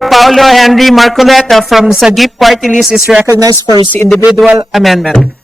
Paulo Henry Marcoleta from Sagip Party List is recognized for his individual amendment.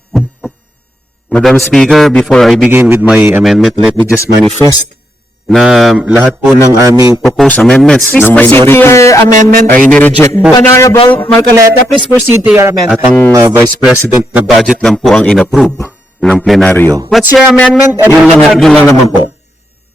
Madam Speaker, before I begin with my amendment, let me just manifest na lahat po ng aming proposed amendments Please ng proceed to minority your amendment. ay nireject po. Honorable Marcoleta, please proceed to your amendment. At ang uh, Vice President na budget lang po ang inapprove ng plenaryo. What's your amendment? Yun lang, yun lang naman po.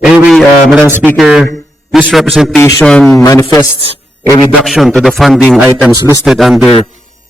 Anyway, uh, Madam Speaker, this representation manifests a reduction to the funding items listed under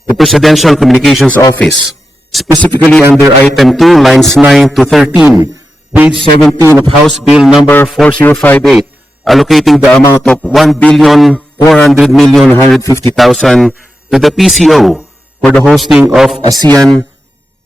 the Presidential Communications Office, specifically under item 2, lines 9 to 13, page 17 of House Bill number 4058, allocating the amount of 1 billion 400 million 150,000 to the PCO for the hosting of ASEAN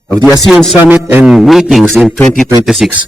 of the ASEAN Summit and meetings in 2026.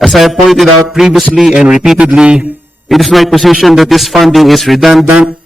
As I have pointed out previously and repeatedly, it is my position that this funding is redundant,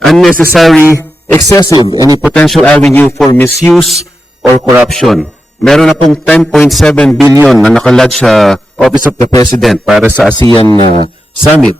unnecessary, excessive, and a potential avenue for misuse or corruption. Meron na pong 10.7 billion na nakalad sa Office of the President para sa ASEAN uh, Summit.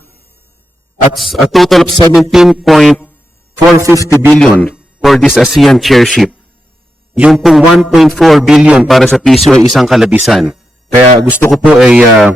At a total of 17.450 billion for this ASEAN chairship yung pong 1.4 billion para sa piso ay isang kalabisan. Kaya gusto ko po ay ah,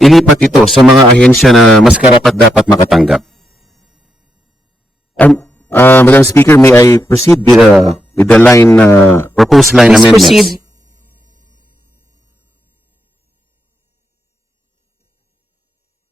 ilipat ito sa mga ahensya na mas karapat dapat makatanggap. Um, ah, Madam Speaker, may I proceed with, uh, with the line, uh, proposed line Please amendments? proceed.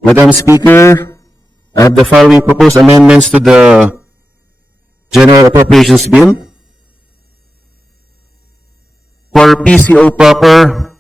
Madam Speaker, I have the following proposed amendments to the General Appropriations Bill. For PCO proper,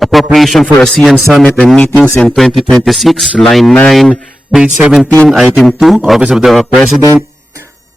appropriation for ASEAN Summit and meetings in 2026, line 9, page 17, item 2, Office of the President,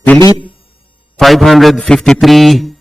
delete 553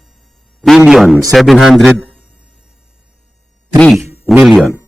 billion 703 million.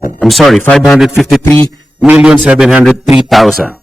I'm sorry, 553 million 703,000.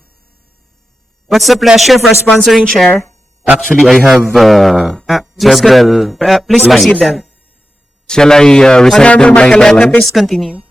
What's the pleasure for sponsoring chair? Actually, I have uh, Uh, please several uh, Please proceed then. Shall I uh, recite Honorable them line by Marcoleta, line? please continue.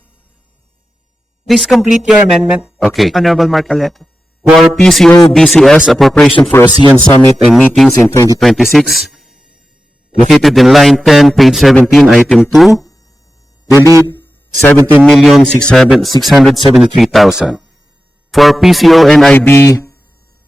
Please complete your amendment, Okay. Honorable Marcoleta. For PCO BCS appropriation for ASEAN Summit and meetings in 2026, located in line 10, page 17, item 2, delete 17,673,000. For PCO NIB,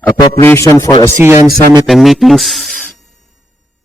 appropriation for ASEAN Summit and meetings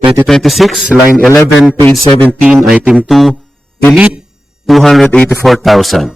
2026, line 11, page 17, item 2, delete 284,000.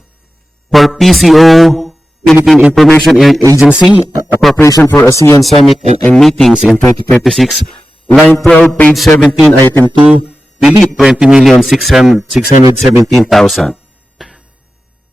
For PCO, Philippine Information Agency, appropriation for ASEAN Summit and, and meetings in 2026, line 12, page 17, item 2, delete 20,617,000.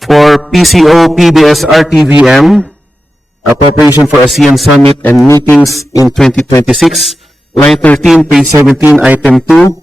For PCO PBS RTVM, appropriation for ASEAN Summit and meetings in 2026, line 13, page 17, item 2,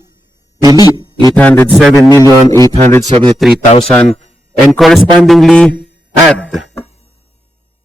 delete 807,873,000 and correspondingly add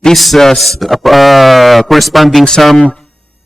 this uh, uh, corresponding sum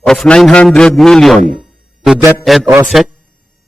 of 900 million to DepEd OSEC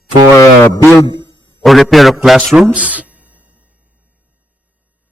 for uh, build or repair of classrooms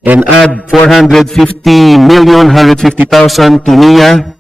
and add 450 million 150,000 to NIA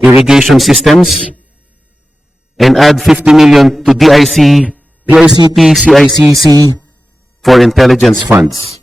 irrigation systems and add 50 million to DIC, DICT, CICC for intelligence funds.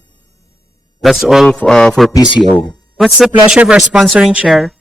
That's all uh, for PCO. What's the pleasure of our sponsoring chair?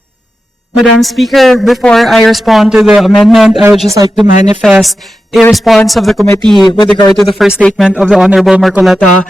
Madam Speaker, before I respond to the amendment, I would just like to manifest a response of the committee with regard to the first statement of the Honorable Marcoleta.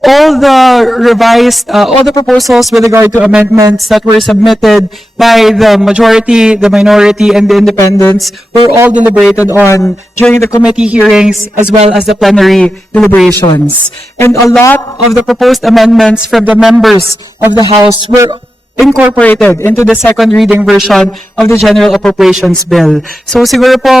All the revised, uh, all the proposals with regard to amendments that were submitted by the majority, the minority, and the independents were all deliberated on during the committee hearings as well as the plenary deliberations. And a lot of the proposed amendments from the members of the House were incorporated into the second reading version of the General Appropriations Bill. So siguro po,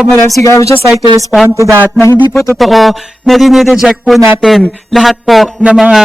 Madam Speaker, I would just like to respond to that na hindi po totoo na dinireject po natin lahat po ng mga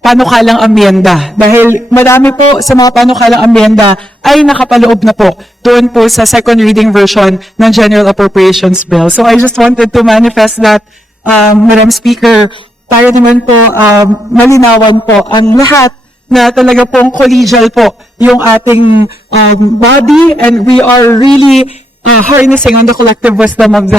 panukalang amyenda. Dahil madami po sa mga panukalang amyenda ay nakapaloob na po doon po sa second reading version ng General Appropriations Bill. So I just wanted to manifest that, um, Madam Speaker, para naman po um, malinawan po ang lahat na talaga pong collegial po yung ating um, body and we are really uh, harnessing on the collective wisdom of the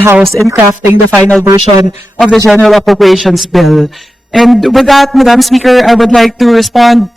House in crafting the final version of the General Appropriations Bill. And with that, Madam Speaker, I would like to respond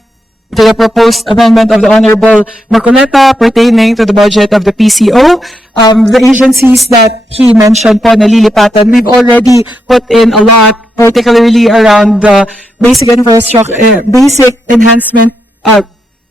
to the proposed amendment of the Honorable Marcoleta pertaining to the budget of the PCO. Um, the agencies that he mentioned po na lilipatan, we've already put in a lot, particularly around the basic infrastructure, uh, basic enhancement, uh,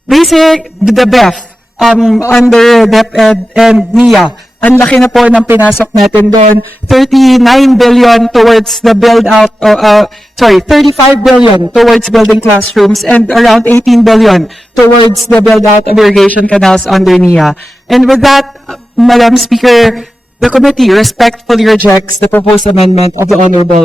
basic, the BEF, um, under DepEd and NIA. Ang laki na po ng pinasok natin doon. 39 billion towards the build out, uh, uh, sorry, 35 billion towards building classrooms and around 18 billion towards the build out of irrigation canals under NIA. And with that, Madam Speaker, the committee respectfully rejects the proposed amendment of the Honorable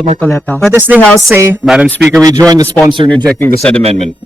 Marcoleta. What does the House say? Madam Speaker, we join the sponsor in rejecting the said amendment.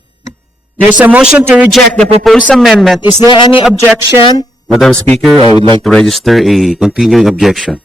There's a motion to reject the proposed amendment. Is there any objection? Madam Speaker, I would like to register a continuing objection.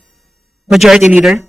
Majority Leader?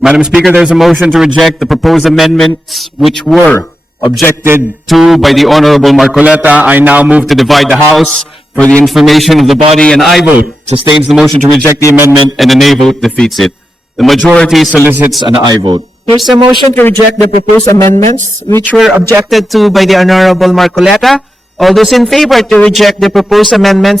Madam Speaker, there's a motion to reject the proposed amendments which were objected to by the Honorable Marcoleta. I now move to divide the House for the information of the body, and I vote sustains the motion to reject the amendment, and a nay vote defeats it. The majority solicits an aye vote. There's a motion to reject the proposed amendments which were objected to by the Honorable Marcoleta. All those in favor to reject the proposed amendment,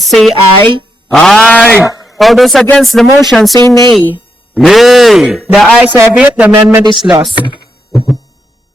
say aye. Aye! All those against the motion say nay. Nay! The ayes have it, the amendment is lost.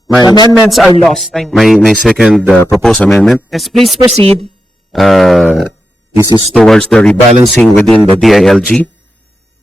My, Amendments are lost. I mean. my, my second uh, proposed amendment, Yes, please proceed. uh, this is towards the rebalancing within the DILG.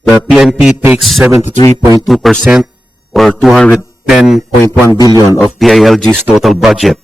The PNP takes 73.2% or 210.1 billion of DILG's total budget.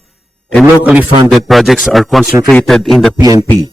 And locally funded projects are concentrated in the PNP,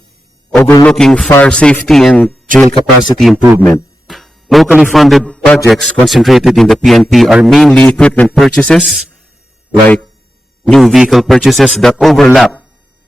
overlooking fire safety and jail capacity improvement. Locally funded projects concentrated in the PNP are mainly equipment purchases, like new vehicle purchases that overlap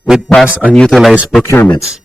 with past unutilized procurements.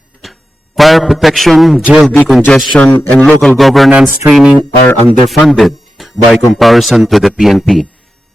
Fire protection, jail decongestion, and local governance training are underfunded by comparison to the PNP.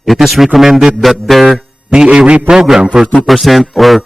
It is recommended that there be a reprogram for 2% or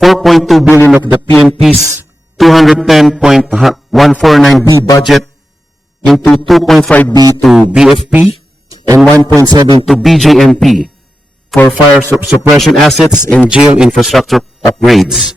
4.2 billion of the PNP's 210.149B budget into 2.5B to BFP and 1.7 to BJMP for fire sup- suppression assets and jail infrastructure upgrades.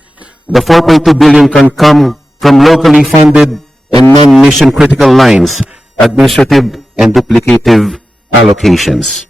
The 4.2 billion can come from locally funded and non-mission critical lines, administrative and duplicative allocations.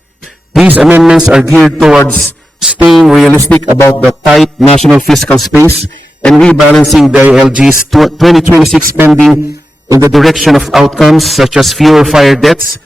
These amendments are geared towards staying realistic about the tight national fiscal space and rebalancing the LG's 2026 spending in the direction of outcomes such as fewer fire deaths,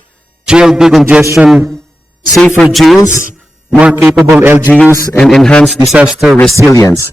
jail decongestion, safer jails, more capable LGUs, and enhanced disaster resilience.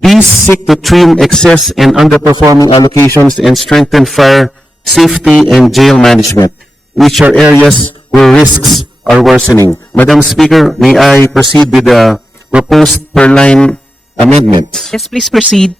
These seek to trim excess and underperforming allocations and strengthen fire safety and jail management, which are areas where risks are worsening. Madam Speaker, may I proceed with the proposed per line amendments? Yes, please proceed.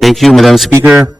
Thank you, Madam Speaker.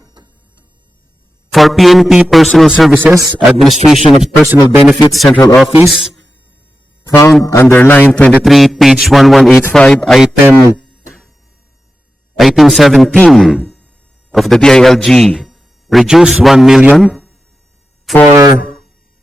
For PNP Personal Services, Administration of Personal Benefits Central Office, found under line 23, page 1185, item, item 17 of the DILG, reduce 1 million for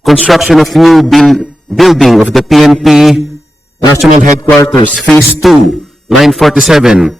construction of new buil- building of the PNP National Headquarters, Phase 2, line 47,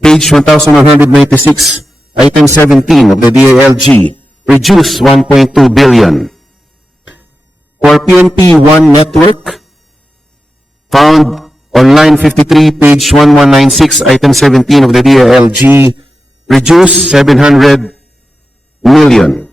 page 1196, item 17 of the DILG, reduce 1.2 billion. For PNP One Network, found on line 53, page 1196, item 17 of the DILG, reduce 700 million.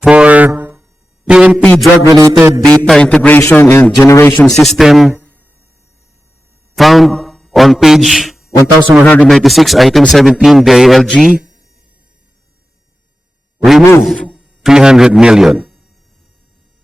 For PNP drug-related data integration and generation system, found on page 1196, item 17, the ALG, remove 300 million.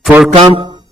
For Camp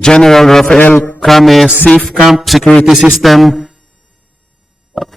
General Rafael Crame Safe Camp Security System,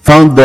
found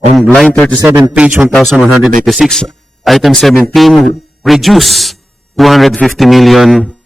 on line 37, page 1196, item 17, reduce 250 million.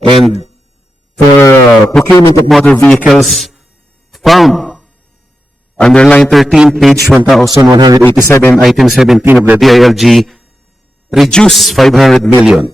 And for uh, procurement of motor vehicles found under line 13, page 1187, item 17 of the DILG, reduce 500 million.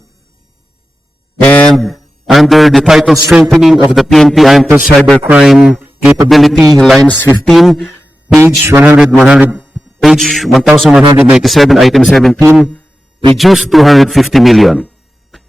And under the title strengthening of the PNP anti cybercrime capability, lines 15, page 100, 100, page 1197, item 17, reduce 250 million.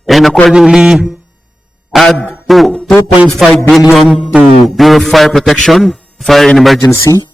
And accordingly, add to 2.5 billion to Bureau of Fire Protection, Fire and Emergency,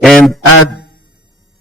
and add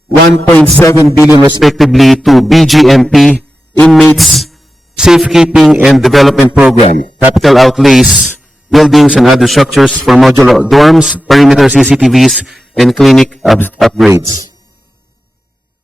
1.7 billion respectively to BGMP, Inmates Safekeeping and Development Program, capital outlays, buildings and other structures for modular dorms, perimeter CCTVs, and clinic up- upgrades.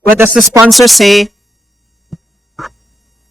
What does the sponsor say?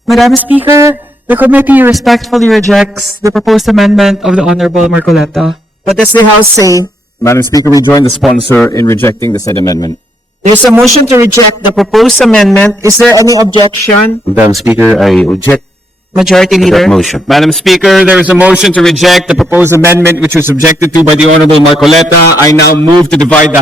Madam Speaker, the committee respectfully rejects the proposed amendment of the Honorable Marcoleta. What does the House say? Madam Speaker, we join the sponsor in rejecting the said amendment. There's a motion to reject the proposed amendment. Is there any objection? Madam Speaker, I object Majority to that Leader? motion. Madam Speaker, there is a motion to reject the proposed amendment which was objected to by the Honorable Marcoleta. I now move to divide the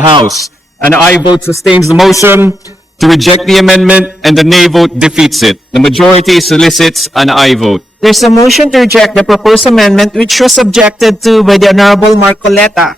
House. An aye vote sustains the motion to reject the amendment and the nay vote defeats it. The majority solicits an aye vote. There's a motion to reject the proposed amendment which was objected to by the Honorable Marcoleta.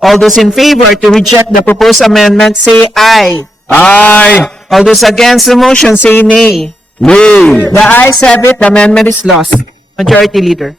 All those in favor to reject the proposed amendment say aye. Aye. All those against the motion say nay. Nay. The ayes have it, the amendment is lost. Majority Leader.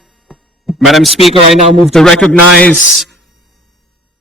Madam Speaker, I now move to recognize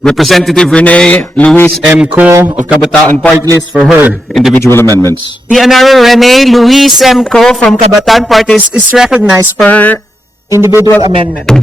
Representative Renee Luis M. Co. of Kabataan Party List for her individual amendments. The Honorable Renee Luis M. Co. from Kabatan Parties is recognized for her individual amendment.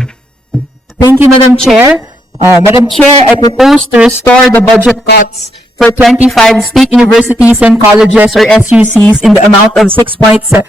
Thank you, Madam Chair. Uh, Madam Chair, I propose to restore the budget cuts for 25 state universities and colleges or SUCs in the amount of 6.6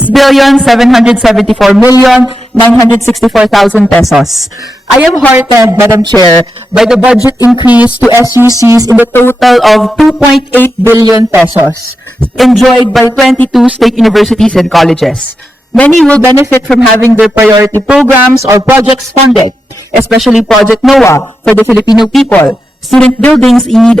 billion 774 million 964,000 pesos. I am heartened, Madam Chair, by the budget increase to SUCs in the total of 2.8 billion pesos enjoyed by 22 state universities and colleges. Many will benefit from having their priority programs or projects funded, especially Project NOAA for the Filipino people, student buildings in need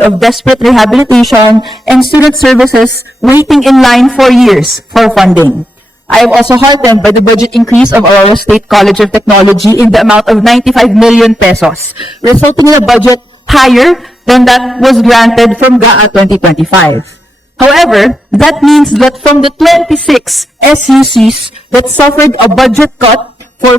of desperate rehabilitation, and student services waiting in line for years for funding. I am also heartened by the budget increase of Aurora State College of Technology in the amount of 95 million pesos, resulting in a budget higher than that was granted from GAA 2025. However, that means that from the 26 SUCs that suffered a budget cut for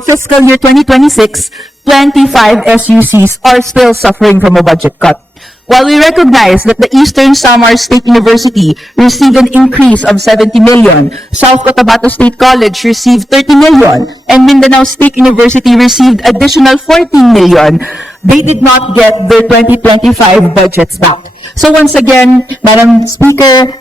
fiscal year 2026, 25 SUCs are still suffering from a budget cut. While we recognize that the Eastern Samar State University received an increase of 70 million, South Cotabato State College received 30 million, and Mindanao State University received additional 14 million, they did not get their 2025 budgets back. So once again, Madam Speaker,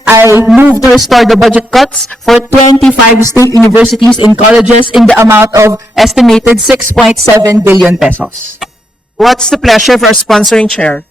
I'll move to restore the budget cuts for 25 state universities and colleges in the amount of estimated 6.7 billion pesos. What's the pleasure of our sponsoring chair?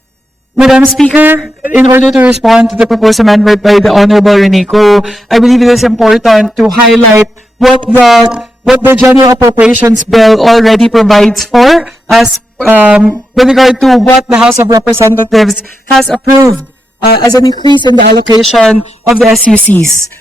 Madam Speaker, in order to respond to the proposed amendment by the Honorable Reneco, I believe it is important to highlight what the what the General Appropriations Bill already provides for as um, with regard to what the House of Representatives has approved uh, as an increase in the allocation of the SUCs.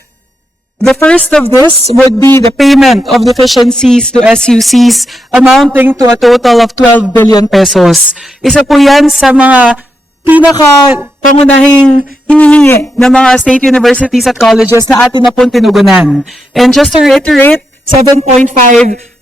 The first of this would be the payment of deficiencies to SUCs amounting to a total of 12 billion pesos. Isa po yan sa mga pinaka pangunahing hinihingi ng mga state universities at colleges na atin na pong tinugunan. And just to reiterate, 7.5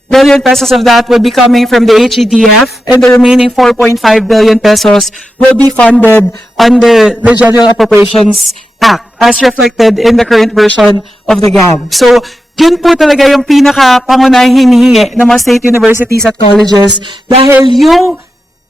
billion pesos of that would be coming from the HEDF and the remaining 4.5 billion pesos will be funded under the General Appropriations Act as reflected in the current version of the GAB. So, yun po talaga yung pinaka pangunahing hinihingi ng mga state universities at colleges dahil yung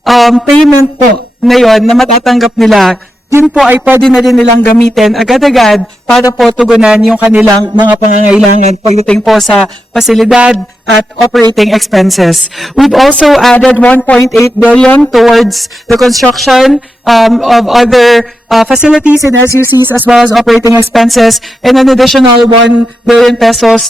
um, payment po na yon na matatanggap nila, yun po ay pwede na rin nilang gamitin agad-agad para po tugunan yung kanilang mga pangangailangan pagdating po sa pasilidad at operating expenses. We've also added 1.8 billion towards the construction um, of other uh, facilities in SUCs as well as operating expenses and an additional 1 billion pesos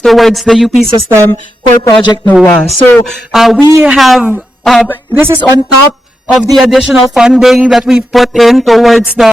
towards the UP system for Project NOAA. So uh, we have, uh, this is on top of the additional funding that we've put in towards the